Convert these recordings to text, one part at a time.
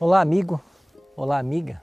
Olá, amigo. Olá, amiga.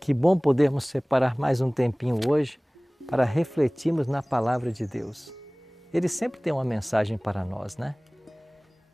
Que bom podermos separar mais um tempinho hoje para refletirmos na palavra de Deus. Ele sempre tem uma mensagem para nós, né?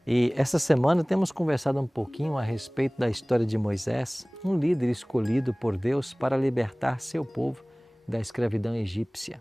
E essa semana temos conversado um pouquinho a respeito da história de Moisés, um líder escolhido por Deus para libertar seu povo da escravidão egípcia.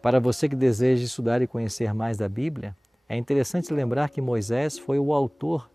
Para você que deseja estudar e conhecer mais da Bíblia, é interessante lembrar que Moisés foi o autor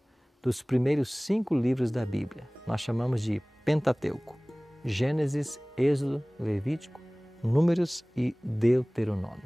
dos primeiros cinco livros da Bíblia. Nós chamamos de Pentateuco: Gênesis, Êxodo, Levítico, Números e Deuteronômio.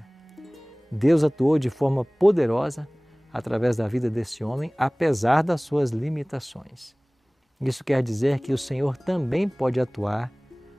Deus atuou de forma poderosa através da vida desse homem, apesar das suas limitações. Isso quer dizer que o Senhor também pode atuar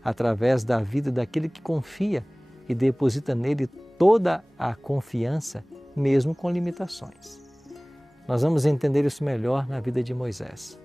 através da vida daquele que confia e deposita nele toda a confiança, mesmo com limitações. Nós vamos entender isso melhor na vida de Moisés.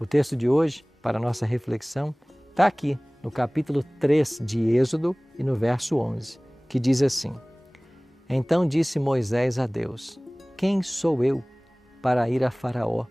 O texto de hoje, para nossa reflexão, está aqui no capítulo 3 de Êxodo e no verso 11, que diz assim: Então disse Moisés a Deus: Quem sou eu para ir a Faraó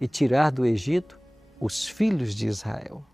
e tirar do Egito os filhos de Israel?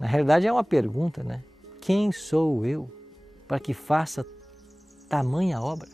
Na realidade é uma pergunta, né? Quem sou eu para que faça tamanha obra?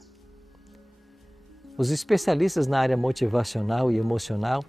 Os especialistas na área motivacional e emocional,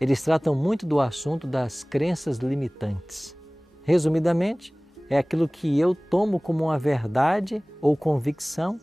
eles tratam muito do assunto das crenças limitantes. Resumidamente, é aquilo que eu tomo como uma verdade ou convicção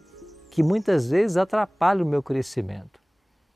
que muitas vezes atrapalha o meu crescimento.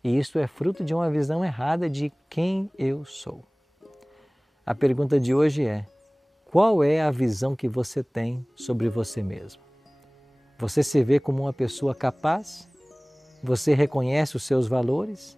E isso é fruto de uma visão errada de quem eu sou. A pergunta de hoje é: qual é a visão que você tem sobre você mesmo? Você se vê como uma pessoa capaz? Você reconhece os seus valores?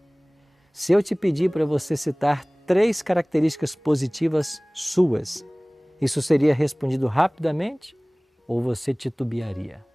Se eu te pedir para você citar três características positivas suas, isso seria respondido rapidamente ou você titubearia?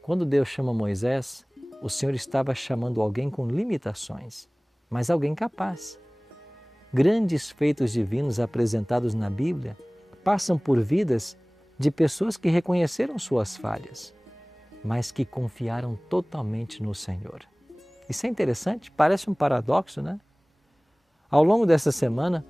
Quando Deus chama Moisés, o Senhor estava chamando alguém com limitações, mas alguém capaz. Grandes feitos divinos apresentados na Bíblia passam por vidas de pessoas que reconheceram suas falhas mas que confiaram totalmente no Senhor. Isso é interessante, parece um paradoxo, né? Ao longo dessa semana,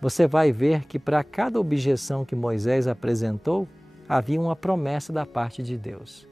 você vai ver que para cada objeção que Moisés apresentou, havia uma promessa da parte de Deus.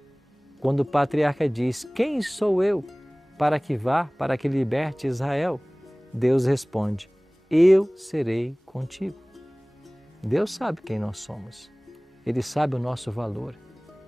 Quando o patriarca diz: Quem sou eu para que vá, para que liberte Israel? Deus responde: Eu serei contigo. Deus sabe quem nós somos, Ele sabe o nosso valor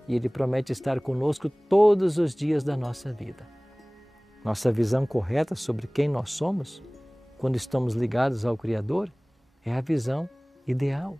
e Ele promete estar conosco todos os dias da nossa vida. Nossa visão correta sobre quem nós somos, quando estamos ligados ao Criador, é a visão ideal.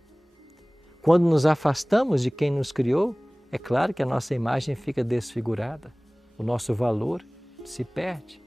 Quando nos afastamos de quem nos criou, é claro que a nossa imagem fica desfigurada, o nosso valor se perde.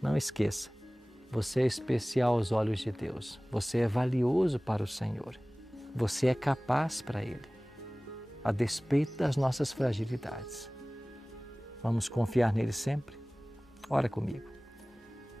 Não esqueça, você é especial aos olhos de Deus, você é valioso para o Senhor, você é capaz para Ele a despeito das nossas fragilidades. Vamos confiar nele sempre? Ora comigo.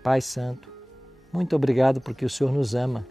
Pai Santo, muito obrigado porque o Senhor nos ama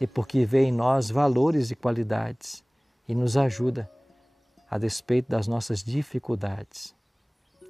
e porque vê em nós valores e qualidades e nos ajuda a despeito das nossas dificuldades.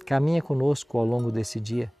Caminha conosco ao longo desse dia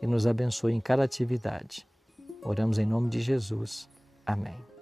e nos abençoe em cada atividade. Oramos em nome de Jesus. Amém.